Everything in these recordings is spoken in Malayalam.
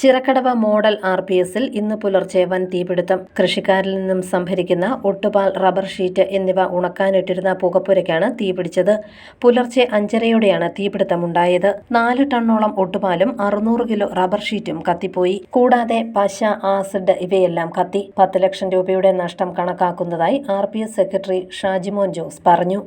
ചിറക്കടവ മോഡൽ ആർ പി എസിൽ ഇന്ന് പുലർച്ചെ വൻ തീപിടുത്തം. കൃഷിക്കാരിൽ നിന്നും സംഭരിക്കുന്ന ഒട്ടുപാൽ റബ്ബർ ഷീറ്റ് എന്നിവ ഉണക്കാനിട്ടിരുന്ന പുകപ്പുരയ്ക്കാണ് തീപിടിച്ചത്. പുലർച്ചെ അഞ്ചരയോടെയാണ് തീപിടുത്തമുണ്ടായത്. നാല് ടണ്ണോളം ഒട്ടുപാലും അറുന്നൂറ് കിലോ റബ്ബർ ഷീറ്റും കത്തിപ്പോയി. കൂടാതെ പശ ആസിഡ് ഇവയെല്ലാം കത്തി. പത്ത് ലക്ഷം രൂപയുടെ നഷ്ടം കണക്കാക്കുന്നതായി R P S secretary Shajimon Jose പറഞ്ഞു.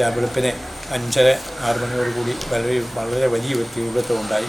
രാവിലെ അഞ്ചര ആറ് മണിയോടുകൂടി വളരെ വളരെ വലിയ തീപിടുത്തം ഉണ്ടായി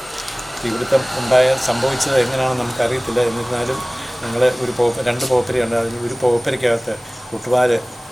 തീപിടുത്തം ഉണ്ടായ സംഭവിച്ചത് എങ്ങനെയാണെന്ന് നമുക്കറിയത്തില്ല. എന്നിരുന്നാലും ഞങ്ങൾ ഒരു പോപ്പ രണ്ട് പോപ്പരയുണ്ട് അതിന് ഒരു പോപ്പരയ്ക്കകത്ത് ഒട്ടുപാൽ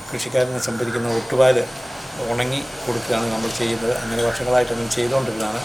കൃഷിക്കാരനെ സംഭരിക്കുന്ന ഒട്ടുപാൽ ഉണങ്ങി കൊടുക്കുകയാണ് നമ്മൾ ചെയ്യുന്നത്. അങ്ങനെ വർഷങ്ങളായിട്ട് അങ്ങനെ ചെയ്തുകൊണ്ടിരുന്നതാണ്.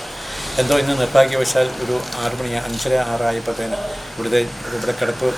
എന്തോ ഇന്ന് നിർഭാഗ്യവശാൽ ഒരു ആറ് മണി അഞ്ചര ആറായപ്പോഴത്തേന് ഇവിടുത്തെ ഇവിടെ കിടപ്പ്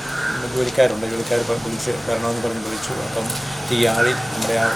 ജോലിക്കാരുണ്ട്. ജോലിക്കാർ വിളിച്ച് വരണമെന്ന് പറഞ്ഞ് വിളിച്ചു. അപ്പം തീ ആളി നമ്മുടെ ആ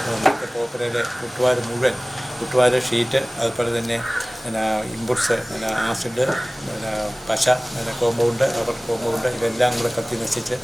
പോപ്പരയിലെ കുട്ടുവാര് മുഴുവൻ കുട്ടുവാര് ഷീറ്റ് അതുപോലെ തന്നെ പിന്നെ ഇൻപുട്സ് പിന്നെ ആസിഡ് പിന്നെ പശ പിന്നെ കോമ്പൗണ്ട് റബ്ബർ കോമ്പൗണ്ട് ഇതെല്ലാം കൂടെ കത്തി നശിച്ച്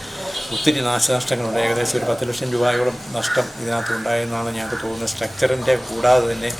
ഒത്തിരി നാശനഷ്ടങ്ങളുണ്ട്. ഏകദേശം ഒരു പത്ത് ലക്ഷം രൂപയോളം നഷ്ടം ഇതിനകത്ത് ഉണ്ടായെന്നാണ് ഞങ്ങൾക്ക് തോന്നുന്നത്. സ്ട്രക്ചറിന്റെ കൂടാതെ തന്നെ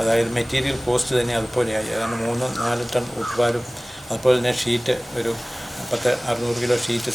അതായത് മെറ്റീരിയൽ കോസ്റ്റ് തന്നെ അതുപോലെയായി. അതാണ് മൂന്ന് നാല് ടൺ ഉൾപ്പാലും അതുപോലെ തന്നെ ഷീറ്റ് ഒരു പത്ത് അറുന്നൂറ് കിലോ ഷീറ്റ്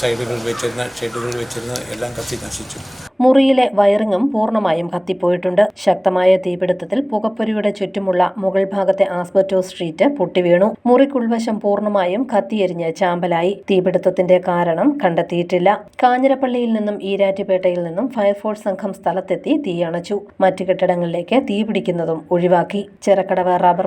സൈഡുകളിൽ വെച്ചിരുന്ന ഷെഡുകളിൽ വെച്ചിരുന്ന എല്ലാം കത്തി നശിച്ചു. മുറിയിലെ വയറിങ്ങും പൂർണമായും കത്തിപ്പോയിട്ടുണ്ട്. ശക്തമായ തീപിടുത്തത്തിൽ പുകപ്പൊരിയുടെ ചുറ്റുമുള്ള മുകൾ ഭാഗത്തെ ആസ്ബറ്റോ സ്ട്രീറ്റ് പൊട്ടിവീണു. മുറിക്കുൾവശം പൂർണമായും കത്തിയെരിഞ്ഞ് ചാമ്പലായി. തീപിടുത്തത്തിന്റെ കാരണം കണ്ടെത്തിയിട്ടില്ല. കാഞ്ഞിരപ്പള്ളിയിൽ നിന്നും ഈരാറ്റുപേട്ടയിൽ നിന്നും ഫയർഫോഴ്സ് സംഘം സ്ഥലത്തെത്തി തീയണച്ചു. മറ്റു കെട്ടിടങ്ങളിലേക്ക് തീപിടിക്കുന്നതും ഒഴിവാക്കി. ചിറക്കടവ് റബ്ബർ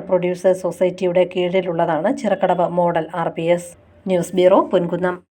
പ്രൊഡ്യൂസേഴ്സ് സൊസൈറ്റിയുടെ കീഴിലുള്ളതാണ് Chirakkadavu model R news bureau Ponkunnam.